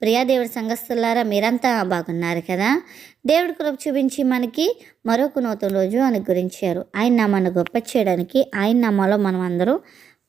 ప్రియా దేవుడి మీరంతా బాగున్నారు కదా? దేవుడి కృప చూపించి మనకి మరొక నూతన రోజు అనుగ్రహించారు. ఆయన నామాన్ని గొప్ప చేయడానికి ఆయన నామాలో మనం అందరూ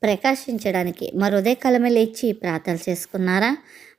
ప్రకాశించడానికి మరి ఉదయకాలమే లేచి ప్రార్థనలు చేసుకున్నారా?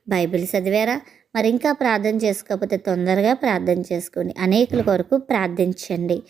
బైబిల్ చదివారా? మరి ఇంకా ప్రార్థన చేసుకోకపోతే తొందరగా ప్రార్థన చేసుకోండి. అనేకుల కొరకు ప్రార్థించండి.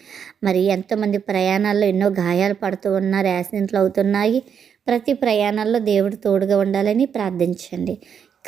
మరి ఎంతోమంది ప్రయాణాల్లో ఎన్నో గాయాలు పడుతూ ఉన్నారు యాక్సిడెంట్లు అవుతున్నాయి. ప్రతి ప్రయాణాల్లో దేవుడు తోడుగా ఉండాలని ప్రార్థించండి.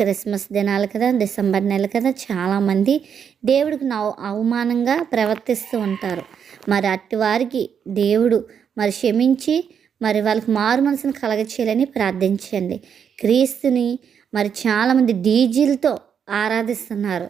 క్రిస్మస్ దినాలు కదా డిసెంబర్ నెల కదా చాలామంది దేవుడికి నవ అవమానంగా ప్రవర్తిస్తూ ఉంటారు. మరి అట్టి వారికి దేవుడు మరి క్షమించి మరి వాళ్ళకి మారు మనసును కలగచేయాలని ప్రార్థించండి. క్రీస్తుని మరి చాలామంది డీజిల్తో ఆరాధిస్తున్నారు.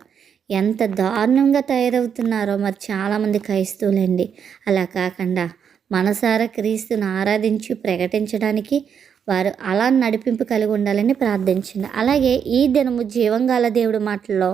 ఎంత దారుణంగా తయారవుతున్నారో మరి చాలామంది క్రైస్తవులండి. అలా కాకుండా మనసారా క్రీస్తుని ఆరాధించి ప్రకటించడానికి వారు అలా నడిపింపు కలిగి ఉండాలని ప్రార్థించింది. అలాగే ఈ దినము జీవంగాల దేవుడి మాటల్లో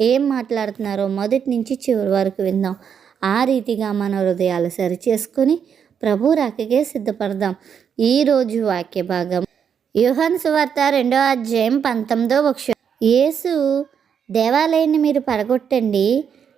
ఏం మాట్లాడుతున్నారో మొదటి నుంచి చివరి వరకు విందాం. ఆ రీతిగా మన హృదయాలు సరి చేసుకొని ప్రభు రాకకే సిద్ధపడదాం. ఈరోజు వాక్య భాగం యుహన్ సువార్త రెండో అధ్యాయం పంతొమ్మిదో వక్ష యేసు దేవాలయాన్ని మీరు పడగొట్టండి.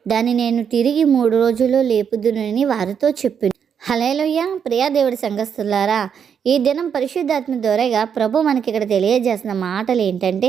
దాన్ని నేను తిరిగి మూడు రోజుల్లో లేపుదునని వారితో చెప్పింది హలేలుయ్య ప్రియా దేవుడి సంఘస్థులారా! ఈ దినం పరిశుద్ధాత్మ ద్వారాగా ప్రభు మనకి ఇక్కడ తెలియజేసిన మాటలు ఏంటంటే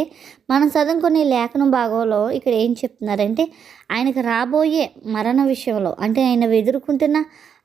మనం చదువుకునే లేఖనం భాగంలో ఇక్కడ ఏం చెప్తున్నారంటే ఆయనకు రాబోయే మరణ విషయంలో అంటే ఆయన ఎదుర్కొంటున్న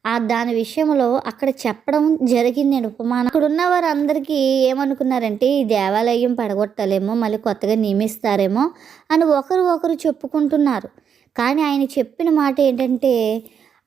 ఆ దాని విషయంలో అక్కడ చెప్పడం జరిగింది ఉపమానం. అక్కడ ఉన్న వారందరికీ ఏమనుకున్నారంటే ఈ దేవాలయం పడగొట్టాలేమో మళ్ళీ కొత్తగా నియమిస్తారేమో అని ఒకరు ఒకరు చెప్పుకుంటున్నారు. కానీ ఆయన చెప్పిన మాట ఏంటంటే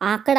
అక్కడ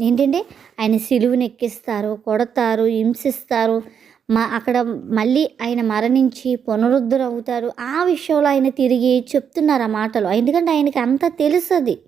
ఏంటంటే ఆయన సిలువుని ఎక్కిస్తారు కొడతారు హింసిస్తారు. మా అక్కడ మళ్ళీ ఆయన మరణించి పునరుద్ధరవుతారు. ఆ విషయంలో ఆయన తిరిగి చెప్తున్నారు ఆ మాటలు. ఎందుకంటే ఆయనకి అంతా తెలుసది.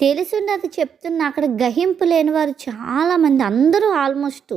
తెలుసున్నది చెప్తున్న అక్కడ గహింపు లేని వారు చాలామంది అందరూ ఆల్మోస్ట్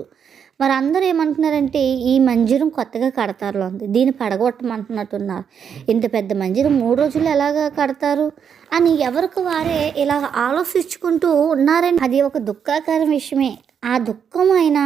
మరి అందరూ ఏమంటున్నారంటే ఈ మందిరం కొత్తగా కడతారులో ఉంది దీన్ని పడగొట్టమంటున్నట్టున్నారు. ఇంత పెద్ద మందిరం మూడు రోజులు ఎలాగ కడతారు అని ఎవరికి వారే ఇలా ఆలోచించుకుంటూ ఉన్నారని అది ఒక దుఃఖాకరం విషయమే. ఆ దుఃఖం అయినా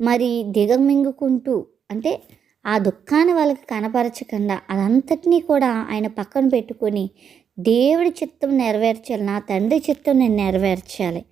మరి దిగమింగుకుంటూ అంటే ఆ దుఃఖాన్ని వాళ్ళకి కనపరచకుండా అదంతటినీ కూడా ఆయన పక్కన పెట్టుకొని దేవుడి చిత్తం నెరవేర్చాలి నా తండ్రి చిత్తం నేను నెరవేర్చాలి.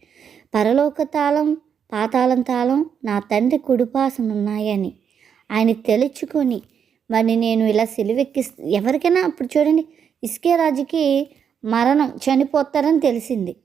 పరలోక తాళం పాతాళం తాళం నా తండ్రి కుడిపాసనున్నాయని ఆయన తెలుసుకొని మరి నేను ఇలా సిలువెక్కి ఎవరికైనా అప్పుడు చూడండి ఇసుకే రాజుకి మరణం చనిపోతారని తెలిసింది.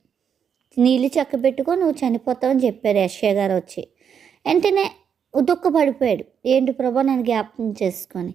నీళ్ళు చెక్క పెట్టుకో నువ్వు చనిపోతావని చెప్పారు యశ్య గారు వచ్చి. వెంటనే దుఃఖపడిపోయాడు ఏంటి ప్రభా నన్ను జ్ఞాపకం చేసుకొని?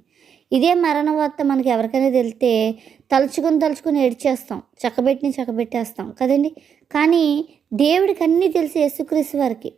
ఇదే మరణ వార్త మనకి ఎవరికైనా తెలితే తలుచుకొని తలుచుకొని ఏడ్చేస్తాం. చక్కబెట్టిని చక్కబెట్టేస్తాం కదండి? కానీ దేవుడికి అన్నీ తెలిసి యేసుక్రీస్తు వారికి.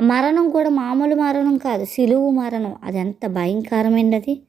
మరణం కూడా మామూలు మరణం కాదు సిలువు మరణం. అది ఎంత భయంకరమైనది.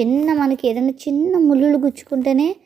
చిన్న మనకి ఏదైనా చిన్న ముళ్ళు గుచ్చుకుంటేనే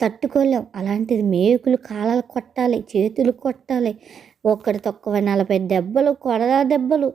తట్టుకోలేం. అలాంటిది మేకులు కాలాలు కొట్టాలి చేతులు కొట్టాలి. ఒక్కటి తక్కువ నలభై దెబ్బలు కొడదా దెబ్బలు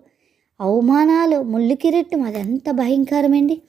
అవమానాలు ముళ్ళు కిరీటం. అది ఎంత భయంకరమండి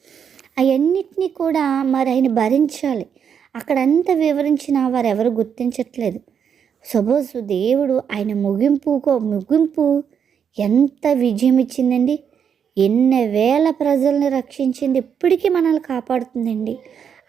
అవన్నిటినీ కూడా మరి ఆయన భరించాలి. అక్కడంతా వివరించిన వారు ఎవరు గుర్తించట్లేదు. సపోజ్ దేవుడు ఆయన ముగింపుకో ముగింపు ఎంత విజయం ఇచ్చిందండి. ఎన్ని వేల ప్రజల్ని రక్షించింది ఇప్పటికీ మనల్ని కాపాడుతుందండి.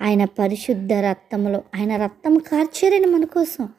ఆయన పరిశుద్ధ రక్తంలో ఆయన రక్తం కార్చారండి మన కోసం.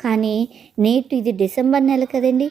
కానీ నేటి ఇది డిసెంబర్ నెల కదండి.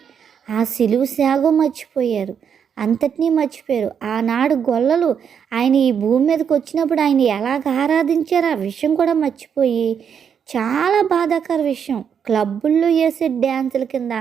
ఆ సిలువు శాగో మర్చిపోయారు. అంతటినీ మర్చిపోయారు. ఆనాడు గొల్లలు ఆయన ఈ భూమి మీదకి వచ్చినప్పుడు ఆయన ఎలాగ ఆరాధించారు ఆ విషయం కూడా మర్చిపోయి చాలా బాధాకర విషయం. క్లబ్బుల్లో వేసే డ్యాన్సుల కింద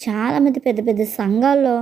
చాలామంది పెద్ద పెద్ద సంఘాల్లో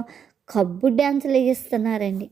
కబ్బు డ్యాన్సులు వేస్తున్నారండి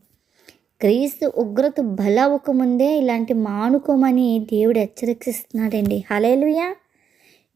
క్రీస్తు ఉగ్రత బలవక ముందే ఇలాంటి మానుకోమని దేవుడు హెచ్చరిస్తున్నాడండి. హలేలుయా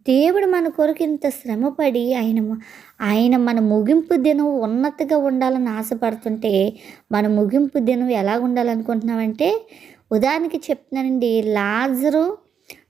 దేవుడు మన కొరకు ఇంత శ్రమపడి ఆయన ఆయన మన ముగింపు దినం ఉన్నతగా ఉండాలని ఆశపడుతుంటే మన ముగింపు దినం ఎలా ఉండాలనుకుంటున్నామంటే ఉదాహరణకి చెప్తున్నానండి. లాజరు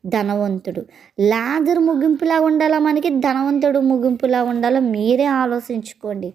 ధనవంతుడు. లాజరు ముగింపులా ఉండాలా మనకి? ధనవంతుడు ముగింపులా ఉండాలా? మీరే ఆలోచించుకోండి.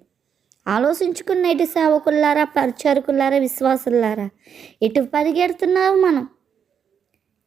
ఆలోచించుకున్న ఇటు సేవకుల్లారా పరిచారకుల్లారా విశ్వాసుల్లారా? ఇటు పరిగెడుతున్నారు మనం.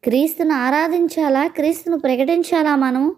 క్రీస్తును ఆరాధించాలా? క్రీస్తును ప్రకటించాలా మనం?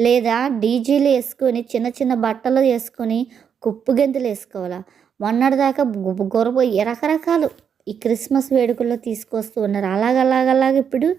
లేదా డీజీలు వేసుకొని చిన్న చిన్న బట్టలు వేసుకొని కుప్పు గెంతులు వేసుకోవాలా? మొన్నటిదాకా గు- రకరకాలు ఈ క్రిస్మస్ వేడుకల్లో తీసుకొస్తూ ఉన్నారు. అలాగలాగలాగ ఇప్పుడు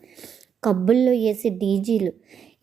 కబ్బుల్లో వేసి డీజీలు.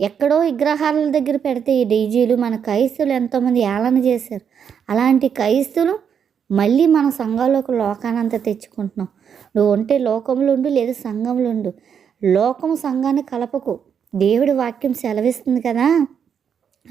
ఎక్కడో విగ్రహాల దగ్గర పెడితే ఈ డీజీలు మన క్రైస్తులు ఎంతోమంది ఏళన చేశారు. అలాంటి క్రైస్తులు మళ్ళీ మన సంఘంలోకి లోకానంతా తెచ్చుకుంటున్నాం. నువ్వు ఉంటే లోకంలో ఉండు లేదా సంఘంలో ఉండు. లోకం సంఘాన్ని కలపకు. దేవుడి వాక్యం సెలవిస్తుంది కదా?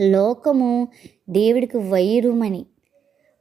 లోకము దేవుడికి వైరుమని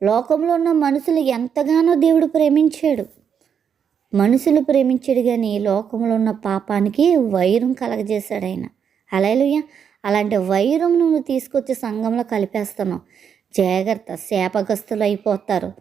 లోకంలో ఉన్న మనుషులు ఎంతగానో దేవుడు ప్రేమించాడు. మనుషులు ప్రేమించాడు కానీ లోకంలో ఉన్న పాపానికి వైరం కలగజేశాడు ఆయన. అలలుయ అలాంటి వైరం నువ్వు తీసుకొచ్చి సంఘంలో కలిపేస్తున్నావు. జాగ్రత్త. శాపగ్రస్తులు అయిపోతారు.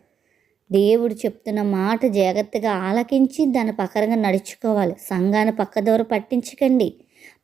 దేవుడు చెప్తున్న మాట జాగ్రత్తగా ఆలకించి దాని ప్రకారంగా నడుచుకోవాలి. సంఘాన్ని పక్కదోర పట్టించకండి.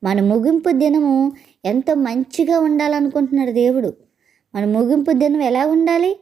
మన ముగింపు దినము ఎంత మంచిగా ఉండాలనుకుంటున్నాడు దేవుడు. మన ముగింపు దినం ఎలా ఉండాలి?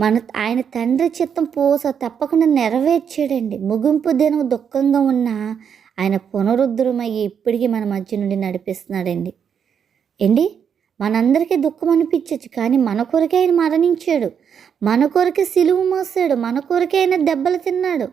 మన ఆయన తండ్రి చిత్తం పోస తప్పకుండా నెరవేర్చాడండి. ముగింపు దినం దుఃఖంగా ఉన్న ఆయన పునరుద్ధరమయ్యి ఇప్పటికీ మన మధ్య నుండి నడిపిస్తున్నాడండి. ఏంటి మనందరికీ దుఃఖం అనిపించచ్చు కానీ మన కొరకే ఆయన మరణించాడు. మన కొరకే సిలువు మోసాడు. మన కొరకే ఆయన దెబ్బలు తిన్నాడు.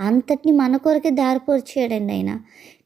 అంతటిని మన కొరకే దారిపోర్చాడండి ఆయన.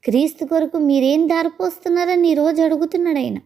క్రీస్తు కొరకు మీరేం దారిపోస్తున్నారని ఈరోజు అడుగుతున్నాడు ఆయన.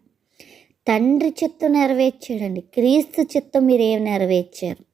తండ్రి చిత్తం నెరవేర్చాడండి. క్రీస్తు చిత్తం మీరేం నెరవేర్చారు?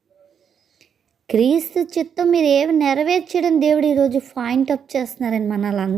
క్రీస్తు చిత్తం మీరు ఏమి నెరవేర్చడం దేవుడు ఈరోజు పాయింట్ అప్ చేస్తున్నారండి మన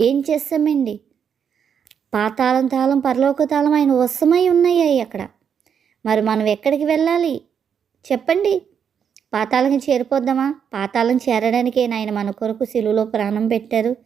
ఏం చేస్తామండి? పాతాళం తాళం పరలోక తాళం ఆయన వసమై ఉన్నాయి అక్కడ. మరి మనం ఎక్కడికి వెళ్ళాలి? చెప్పండి. పాతాళంకి చేరిపోద్దామా? పాతాళం చేరడానికే ఆయన మన కొరకు సిలువలో ప్రాణం పెట్టారు.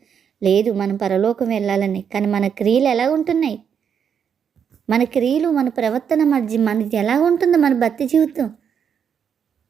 లేదు మనం పరలోకం వెళ్ళాలని. కానీ మన క్రియలు ఎలా ఉంటున్నాయి? మన క్రియలు మన ప్రవర్తన మన మనది ఎలా ఉంటుందో మన భక్తి జీవితం?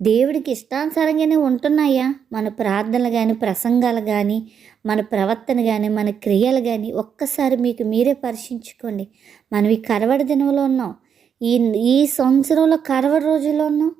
దేవుడికి ఇష్టానుసారంగానే ఉంటున్నాయా? మన ప్రార్థనలు కానీ ప్రసంగాలు కానీ మన ప్రవర్తన కానీ మన క్రియలు కానీ ఒక్కసారి మీకు మీరే పరీక్షించుకోండి మనం ఈ కరవడి దినంలో ఉన్నాం. ఈ ఈ సంవత్సరంలో కరవడి రోజుల్లో ఉన్నాం.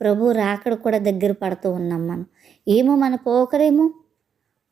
ప్రభు రాకడ కూడా దగ్గర పడుతూ ఉన్నాం మనం. ఏమో మన పోకరేమో?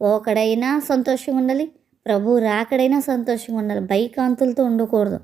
పోకడైనా సంతోషంగా ఉండాలి. ప్రభు రాకడైనా సంతోషంగా ఉండాలి. భయకాంతులతో ఉండకూడదు.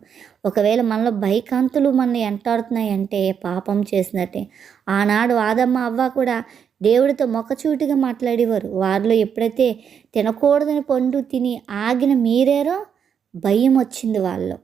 ఒకవేళ మనలో భయకాంతులు మన ఎంటాడుతున్నాయి అంటే పాపం చేసినట్టే. ఆనాడు ఆదమ్మ అవ్వ కూడా దేవుడితో మొక్కచూటిగా మాట్లాడేవారు. వారిలో ఎప్పుడైతే తినకూడదని పండు తిని ఆగిన మీరేరో భయం వచ్చింది వాళ్ళు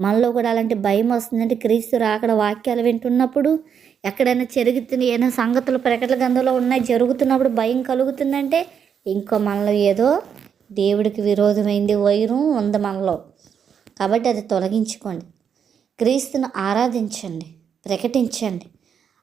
మనలో కూడా అలాంటి భయం వస్తుందంటే క్రీస్తు రాకడ వాక్యాలు వింటున్నప్పుడు ఎక్కడైనా జరుగుతున్న ఏదైనా సంగతులు ప్రకటన గంధంలో ఉన్నాయి జరుగుతున్నప్పుడు భయం కలుగుతుందంటే ఇంకో మనలో ఏదో దేవుడికి విరోధమైంది వైరం ఉంది మనలో. కాబట్టి అది తొలగించుకోండి. క్రీస్తును ఆరాధించండి. ప్రకటించండి.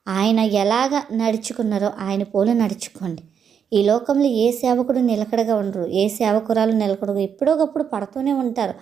ఆయన ఎలాగ నడుచుకున్నారో ఆయన పోలు నడుచుకోండి. ఈ లోకంలో ఏ సేవకుడు నిలకడగా ఉండరు. ఏ సేవకురాలు నిలకడగా ఎప్పుడోకప్పుడు పడుతూనే ఉంటారు.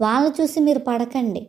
వాళ్ళని చూసి మీరు పడకండి.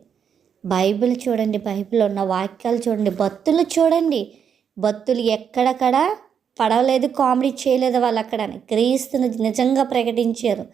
బైబిల్ చూడండి. బైబిల్లో ఉన్న వాక్యాలు చూడండి. భక్తులు చూడండి. భక్తులు ఎక్కడక్కడ పడవలేదు కామెడీ చేయలేదు వాళ్ళు అక్కడ క్రీస్తును నిజంగా ప్రకటించారు.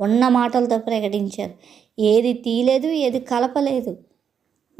ఉన్న మాటలతో ప్రకటించారు. ఏది తీయలేదు ఏది కలపలేదు.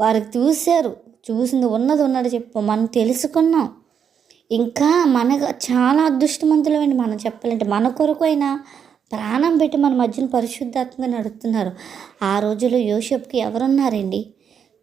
వారు చూశారు. చూసింది ఉన్నది ఉన్నది చెప్పు. మనం తెలుసుకున్నాం. ఇంకా మన చాలా అదృష్టవంతులమండి మనం చెప్పాలంటే. మన కొరకు అయినా ప్రాణం పెట్టి మన మధ్యన పరిశుద్ధాత్మగా నడుపుతున్నారు. ఆ రోజుల్లో యోషప్కి ఎవరున్నారండి?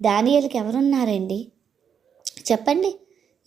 దానియలకి ఎవరున్నారండి? చెప్పండి.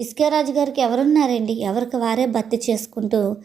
ఇస్కేరాజు గారికి ఎవరున్నారండి? ఎవరికి వారే భర్తీ చేసుకుంటూ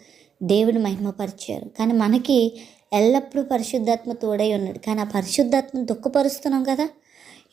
దేవుని మహిమపరిచారు. కానీ మనకి ఎల్లప్పుడూ పరిశుద్ధాత్మ తోడై ఉన్నాడు. కానీ ఆ పరిశుద్ధాత్మను దుఃఖపరుస్తున్నాం కదా?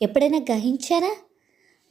ఎప్పుడైనా గ్రహించారా?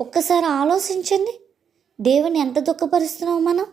ఒక్కసారి ఆలోచించండి. దేవుని ఎంత దుఃఖపరుస్తున్నాం మనం?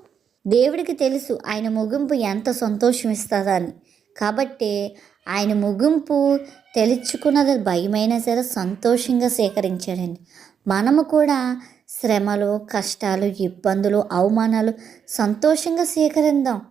దేవుడికి తెలుసు ఆయన ముగింపు ఎంత సంతోషం ఇస్తుందా అని. కాబట్టి ఆయన ముగింపు తెలుసుకున్నది భయమైనా సరే సంతోషంగా సేకరించాడండి. మనము కూడా శ్రమలు కష్టాలు ఇబ్బందులు అవమానాలు సంతోషంగా స్వీకరిద్దాం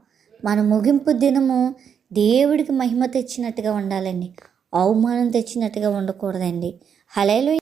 మన ముగింపు దినము దేవుడికి మహిమ తెచ్చినట్టుగా ఉండాలండి. అవమానం తెచ్చినట్టుగా ఉండకూడదండి. హలేలు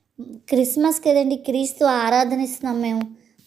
క్రిస్మస్ కదండి క్రీస్తు ఆరాధనిస్తున్నాం మేము.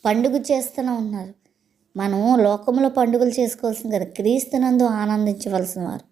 పండుగ చేస్తూనే ఉన్నారు. మనం లోకంలో పండుగలు చేసుకోవాల్సింది కదా క్రీస్తునందు ఆనందించవలసిన వారు.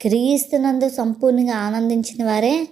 క్రీస్తునందు సంపూర్ణంగా ఆనందించిన వారే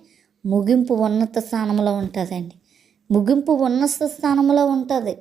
ముగింపు ఉన్నత స్థానంలో ఉంటుందండి ముగింపు ఉన్నత స్థానంలో ఉంటుంది.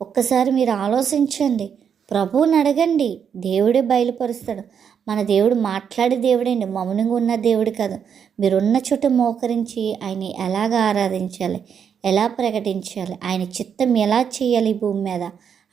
ఒక్కసారి మీరు ఆలోచించండి. ప్రభువుని అడగండి. దేవుడే బయలుపరుస్తాడు. మన దేవుడు మాట్లాడే దేవుడండి మౌనంగా ఉన్న దేవుడు కాదు. మీరున్న చోట మోకరించి ఆయన ఎలాగ ఆరాధించాలి? ఎలా ప్రకటించాలి? ఆయన చిత్తం ఎలా చేయాలి ఈ భూమి మీద?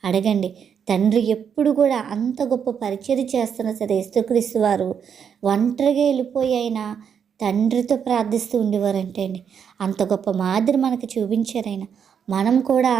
అడగండి. తండ్రి ఎప్పుడు కూడా అంత గొప్ప పరిచయం చేస్తున్న సరే యేసుక్రీస్తు వారు ఒంటరిగా వెళ్ళిపోయి అయినా తండ్రితో ప్రార్థిస్తూ ఉండేవారంటే అండి అంత గొప్ప మాదిరి మనకు చూపించారైనా మనం కూడా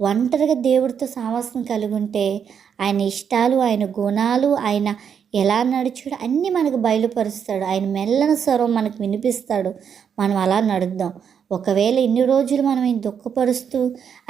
ఒంటరిగా దేవుడితో సావాసం కలిగి ఉంటే ఆయన ఇష్టాలు ఆయన గుణాలు ఆయన ఎలా నడుచుడు అన్నీ మనకు బయలుపరుస్తాడు. ఆయన మెల్లని స్వరం మనకు వినిపిస్తాడు. మనం అలా నడుద్దాం. ఒకవేళ ఇన్ని రోజులు మనం ఆయన దుఃఖపరుస్తూ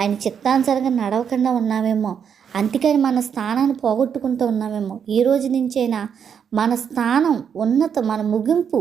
ఆయన చిత్తానుసారంగా నడవకుండా ఉన్నామేమో అందుకని మన స్థానాన్ని పోగొట్టుకుంటూ ఉన్నామేమో ఈ రోజు నుంచైనా మన స్థానం ఉన్నత మన ముగింపు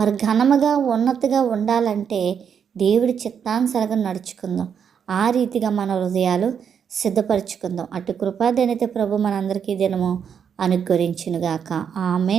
మరి ఘనముగా ఉన్నతగా ఉండాలంటే దేవుడి చిత్తానుసారంగా నడుచుకుందాం. ఆ రీతిగా మన హృదయాలు సిద్ధపరచుకుందాం. అటు కృపాదైనతే ప్రభు మనందరికీ దినము అనుగ్రహించునుగాక. ఆమెన్.